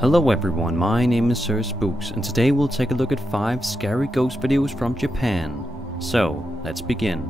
Hello everyone, my name is Sir Spooks and today we'll take a look at 5 scary ghost videos from Japan. So, let's begin.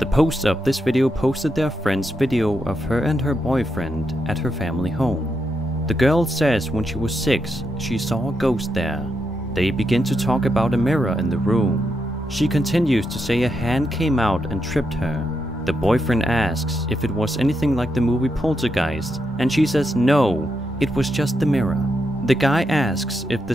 The poster of this video posted their friend's video of her and her boyfriend at her family home. The girl says when she was 6, she saw a ghost there. They begin to talk about a mirror in the room. She continues to say a hand came out and tripped her. The boyfriend asks if it was anything like the movie Poltergeist, and she says no, it was just the mirror. The guy asks if the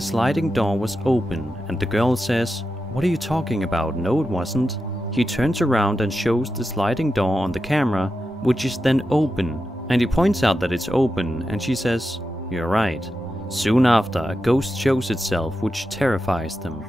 sliding door was open, and the girl says, What are you talking about? No, it wasn't. He turns around and shows the sliding door on the camera, which is then open, and he points out that it's open, and she says, You're right. Soon after, a ghost shows itself, which terrifies them.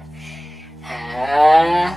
へえ。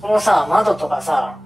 このさ、窓とかさ、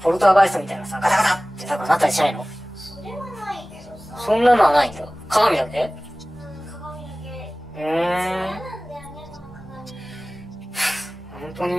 ポルターガイストみたいなさ、ガタガタってさ、なったりしないの？それはないけどさ。そんなのはないんだ。鏡だけ？うん、鏡だけ。うーん。本当に？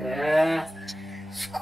へえ。そっか。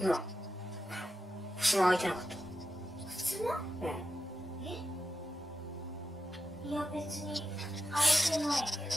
今、口が開いてなかった？普通のうん。いや、別に、開いてないけど。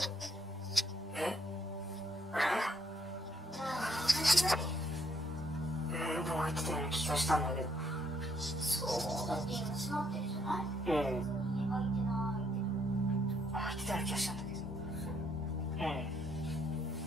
えあじゃあ、同じだよ。れうん、でも開いてたような気がしたん。だけど。そうだって今閉まってるじゃないうん。開いてない開いてたような気がしたん。だけど。うん。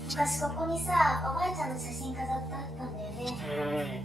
昔ここにさ、おばあちゃん。の写真飾ってあったん。だよね。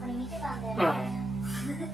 うん。これ見てたん。だようん。ね。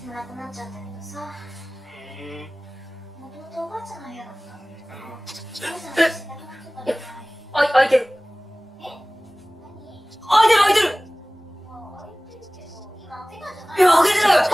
でもなくなっちゃったけどさ。へ。え。おばあちゃんの写真がなくなってたんじゃないあ、開いてる。え何開いてる開いてるあ開いてるけど、今開けたんじゃないいや、開けてないよあ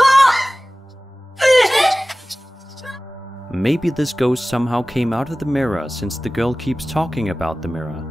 Maybe this ghost somehow came out of the mirror since the girl keeps talking about the mirror.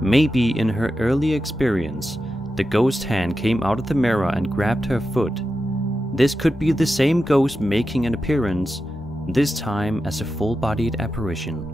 Maybe in her early experience, the ghost hand came out of the mirror and grabbed her foot. This could be the same ghost making an appearance, this time as a full bodied apparition.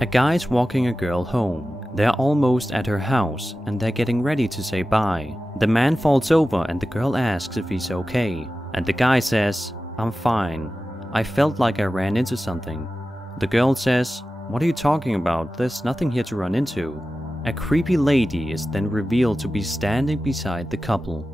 A guy's walking a girl home. They're almost at her house and they're getting ready to say bye. The man falls over and the girl asks if he's okay. And the guy says, I'm fine. I felt like I ran into something. The girl says, What are you talking about? There's nothing here to run into. A creepy lady is then revealed to be standing beside the couple.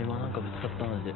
今なんかぶつかったので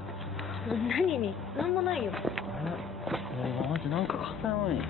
何になんもないよ。あれ今マジなんか硬いのに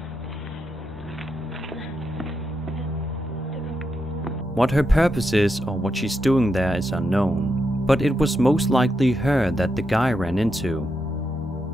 What her purpose is or what she's doing there is unknown, but it was most likely her that the guy ran into.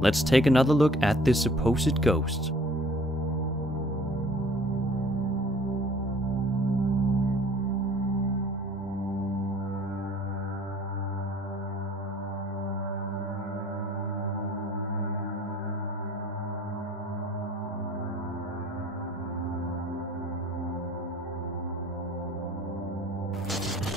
Let's take another look at this supposed ghost.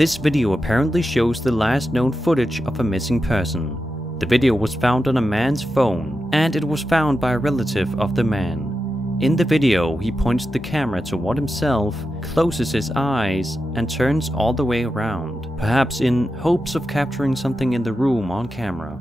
This video apparently shows the last known footage of a missing person. The video was found on a man's phone, and it was found by a relative of the man. In the video, he points the camera toward himself, closes his eyes, and turns all the way around, perhaps in hopes of capturing something in the room on camera.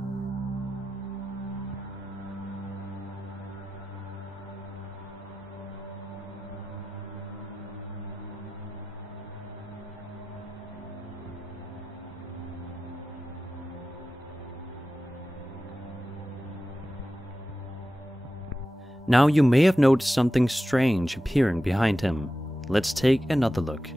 Now you may have noticed something strange appearing behind him. let's take another look.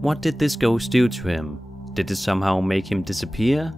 What did this ghost do to him? Did it somehow make him disappear?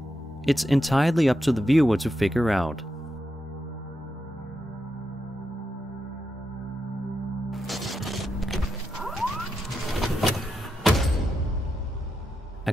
It's entirely up to the viewer to figure out.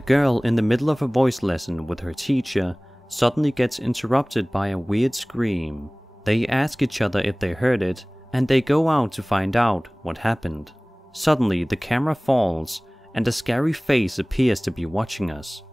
Girl in the middle of a voice lesson with her teacher suddenly gets interrupted by a weird scream. They ask each other if they heard it, and they go out to find out what happened. Suddenly, the camera falls, and a scary face appears to be watching us.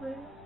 please?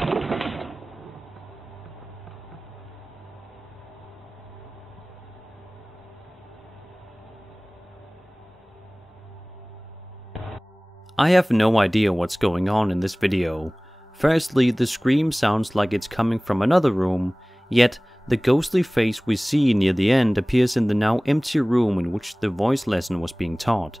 I have no idea what's going on in this video. Firstly, the scream sounds like it's coming from another room, yet the ghostly face we see near the end appears in the now empty room in which the voice lesson was being taught.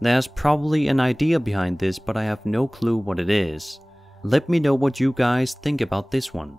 There's probably an idea behind this, but I have no clue what it is. Let me know what you guys think about this one.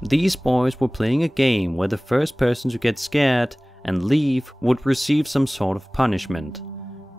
These boys were playing a game where the first person to get scared and leave would receive some sort of punishment.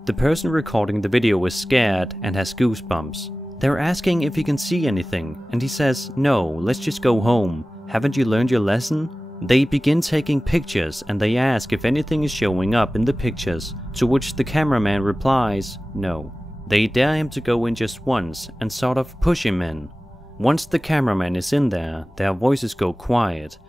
The person recording the video is scared and has goosebumps. They're asking if he can see anything, and he says, No, let's just go home. Haven't you learned your lesson? They begin taking pictures and they ask if anything is showing up in the pictures, to which the cameraman replies, No. They dare him to go in just once and sort of push him in. Once the cameraman is in there, their voices go quiet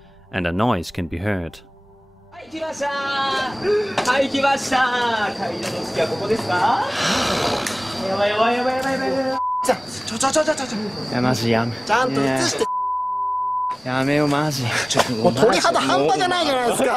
and a noise can be heard. はい、来ました。はい、来ました。階段の次はここですか？やばいやばいやばいやばいやばい。やばいちょちょちょちょちょ。ちょいやマジやめ。ちゃんと映して。やめよマジ もう鳥肌半端じゃないじゃないですか。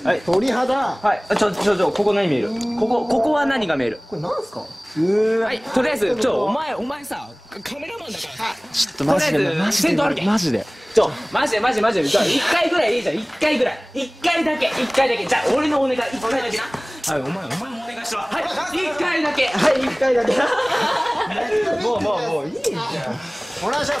はい鳥肌。はい、ちょ、ちょ、ちょ、ここ何見える？ここ、ここは何が見える？これなんすか？はい、とりあえず、ちょ、お前、お前さ、カメラマンだから。さちょっとマジでマジでマジでちょ、マジでマジでマジで、じゃあ一回ぐらいいいじゃん、一回ぐらい。一回だけ、一回だけ。じゃあ俺のお願い、一回だけな。はい、お前、お前もお願いしろ。はい、一回だけ。はい、一回だけ。もうもうもういいじゃん。お願いしま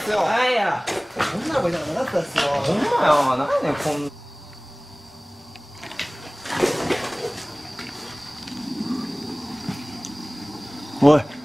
すよ。はいや女の子いたらなかったっすよ。ほんまよ、なんやねん、こんおい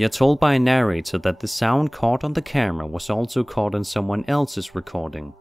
We are told by a narrator that the sound caught on the camera was also caught on someone else's recording.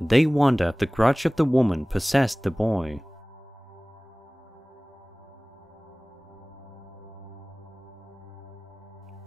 They wonder if the grudge of the woman possessed the boy.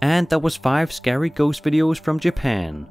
And that was 5 scary ghost videos from Japan.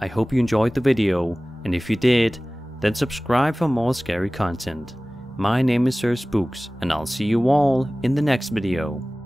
I hope you enjoyed the video, and if you did, then subscribe for more scary content. My name is Sir Spooks, and I'll see you all in the next video.